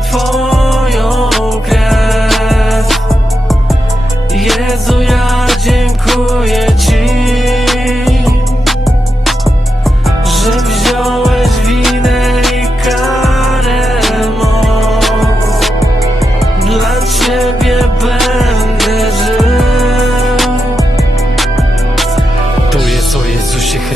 Twoją krew. Jezu, ja dziękuję Ci Że wziąłeś winę i karę mą Dla Ciebie będę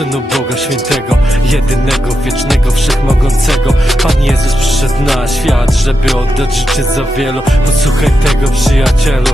Synu Boga Świętego, jedynego, wiecznego, wszechmogącego. Pan Jezus przyszedł na świat, żeby oddać życie za wielu. Posłuchaj tego, przyjacielu.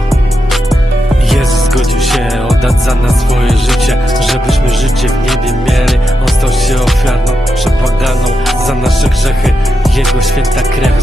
Jezus zgodził się oddać za nas swoje życie Żebyśmy życie w niebie mieli On stał się ofiarną, przepaganą za nasze grzechy Jego święta krew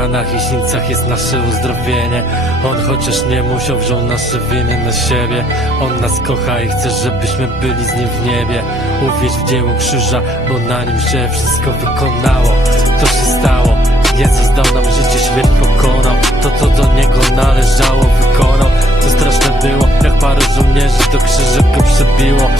ranach i sińcach jest nasze uzdrowienie. On chociaż nie musiał wziął nasze winy na siebie. On nas kocha i chce, żebyśmy byli z nim w niebie. Uwierz w dzieło krzyża, bo na nim się wszystko wykonało. To się stało. Jezus dał nam życie, śmierć pokonał. To co do niego należało wykonał. To straszne było, jak paru żołnierzy do krzyża go przebiło.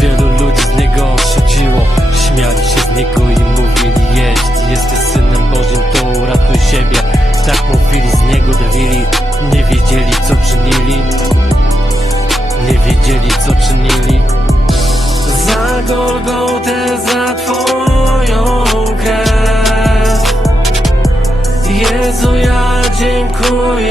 Wielu ludzi z niego oszudziło Śmiali się z niego i mówili Jeśli jesteś synem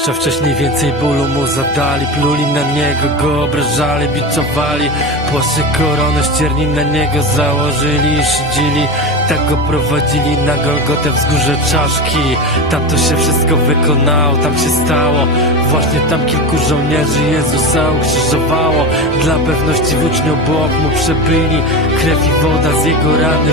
Jeszcze wcześniej więcej bólu mu zadali Pluli na niego, go obrażali, biczowali Płaszcze koronę ścierni na niego założyli i szydzili Tak go prowadzili na Golgotę wzgórze czaszki. Tam to się wszystko wykonało, tam się stało. Właśnie tam kilku żołnierzy Jezusa ukrzyżowało. Dla pewności włócznią bok mu przebyli. Krew i woda z jego rany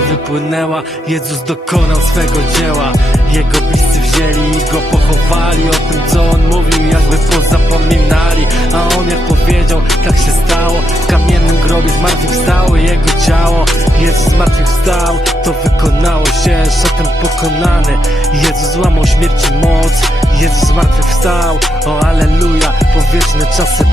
wypłynęła. Jezus dokonał swego dzieła Jego bliscy wzięli i go pochowali. O tym co on mówił jakby pozapominali A on jak powiedział tak się stało. W kamiennym grobie zmartwychwstało jego ciało. Jezus zmartwychwstał to wykonało się. Szatan pokonany. Jezus złamał śmierci moc. Jezus zmartwychwstał. O aleluja. Powieczne czasy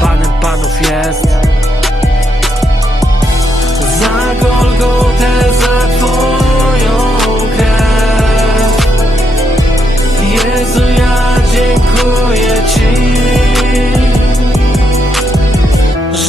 Panem Panów jest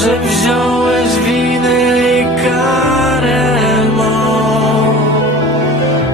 że wziąłeś winy i karę mą.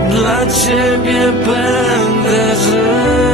Dla Ciebie będę żył.